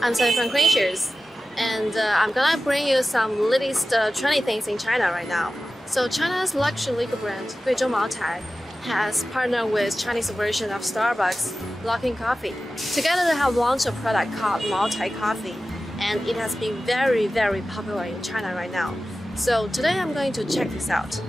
I'm Sunny from KraneShares, and uh, I'm gonna bring you some latest uh, trendy things in China right now. So China's luxury liquor brand Guizhou Moutai has partnered with Chinese version of Starbucks, Luckin Coffee. Together they have launched a product called Moutai Coffee, and it has been very, very popular in China right now. So today I'm going to check this out.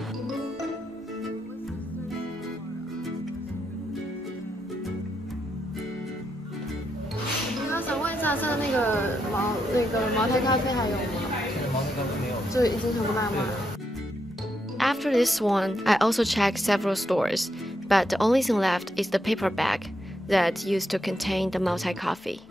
After this one, I also checked several stores, but the only thing left is the paper bag that used to contain the Moutai coffee.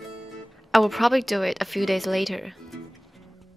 I will probably do it a few days later.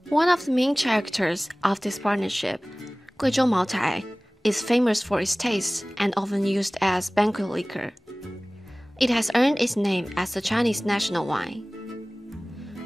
One of the main characters of this partnership, Guizhou Moutai, is famous for its taste and often used as banquet liquor. It has earned its name as the Chinese national wine.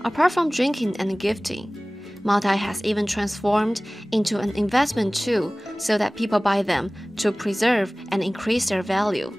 Apart from drinking and gifting, Moutai has even transformed into an investment tool so that people buy them to preserve and increase their value.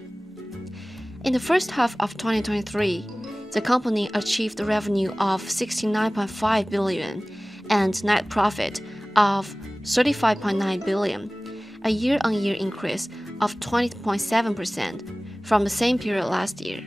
In the first half of 2023, the company achieved revenue of 69.5 billion and net profit of 35.9 billion, a year-on-year increase of 20.7% from the same period last year.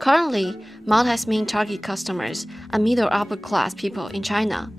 Currently, Moutai's main target customers are middle upper class people in China.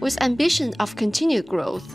With ambition of continued growth,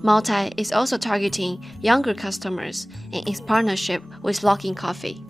Moutai is also targeting younger customers in its partnership with Luckin Coffee.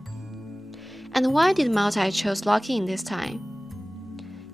And why did Moutai choose Luckin this time?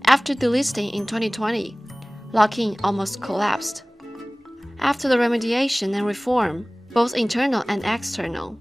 After delisting in 2020, Luckin almost collapsed. After the remediation and reform, both internal and external,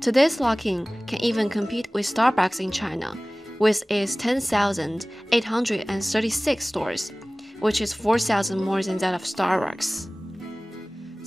Today's Luckin can even compete with Starbucks in China, with its 10,836 stores, which is 4,000 more than that of Starbucks.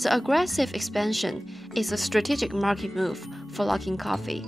The aggressive expansion is a strategic market move for Luckin Coffee.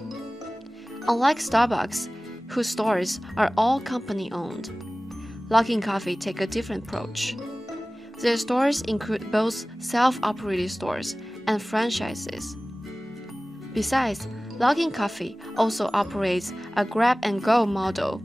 Unlike Starbucks, whose stores are all company owned, Luckin Coffee take a different approach. Their stores include both self operated stores and franchises. Besides, Luckin Coffee also operates a grab and go model,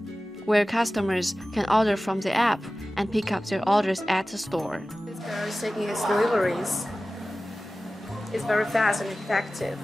where customers can order from the app and pick up their orders at the store. This is taking its deliveries. It's very fast and effective,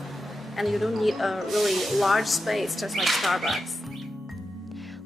and you don't need a really large space just like Starbucks.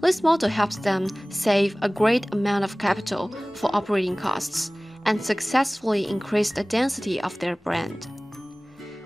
This model helps them save a great amount of capital for operating costs and successfully increase the density of their brand.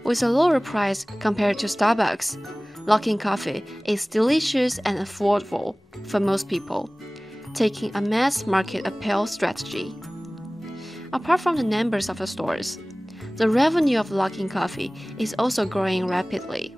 With a lower price compared to Starbucks, Luckin Coffee is delicious and affordable for most people, taking a mass market appeal strategy. Apart from the numbers of the stores, the revenue of Luckin Coffee is also growing rapidly.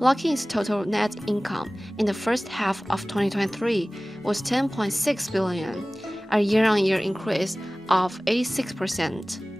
Luckin's total net income in the first half of 2023 was 10.6 billion, a year-on-year increase of 86%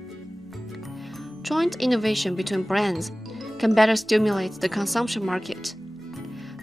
joint innovation between brands can better stimulate the consumption market.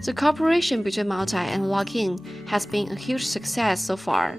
The cooperation between Moutai and Luckin has been a huge success so far.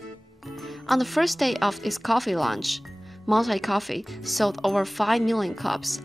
On the first day of its coffee launch, Moutai Coffee sold over 5 million cups,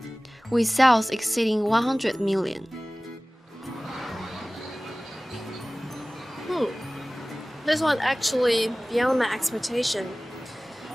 with sales exceeding 100 million. Hmm, this one actually beyond my expectation.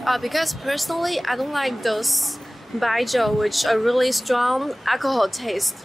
Uh, because personally, I don't like those baijiu, which a really strong alcohol taste.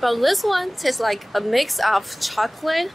But this one tastes like a mix of chocolate,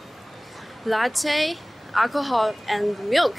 latte, alcohol, and milk.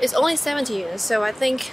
It's only 17, so I think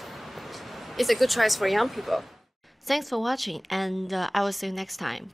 it's a good choice for young people. Thanks for watching, and uh, I will see you next time.